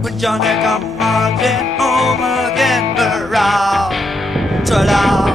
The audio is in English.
When Johnny come again, home again, hurrah, ta-da.